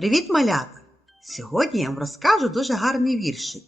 Привіт, малята! Сьогодні я вам розкажу дуже гарний віршик.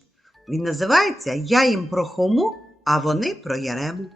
Він називається Я їм про хому, а вони про ярему.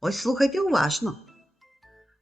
Ось слухайте уважно.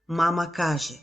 Мама каже: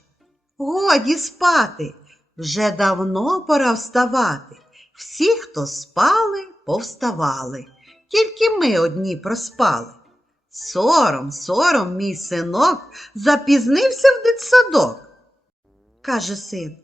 Годі спати, вже давно пора вставати. Всі, хто спали, повставали, тільки ми одні проспали. Сором, сором, мій синок, запізнився в дитсадок. Каже син.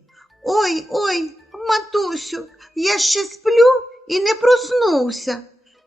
Ой, ой, матусю, я ще сплю і не проснувся.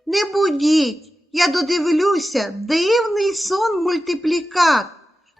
Не будіть, я додивлюся дивний сон мультиплікат,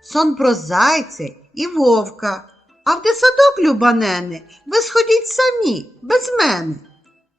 сон про зайця і вовка. А в десадок, любанене, ви сходіть самі, без мене.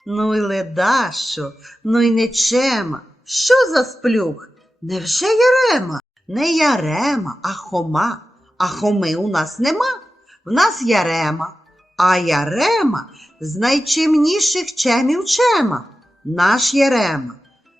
Ну й ледащо, ну й нечема. Що за сплюх? Невже Ярема? Не Ярема, а Хома. А Хоми у нас нема. В нас Ярема, а Ярема з найчимніших чемів чема. Наш Ярема.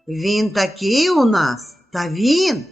Він такий у нас, та він.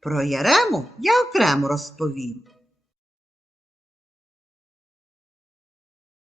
Про Ярему я окремо розповім.